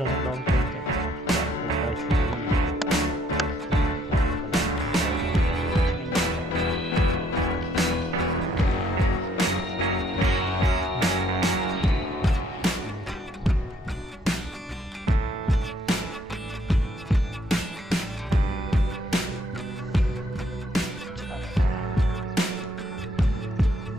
dum dum.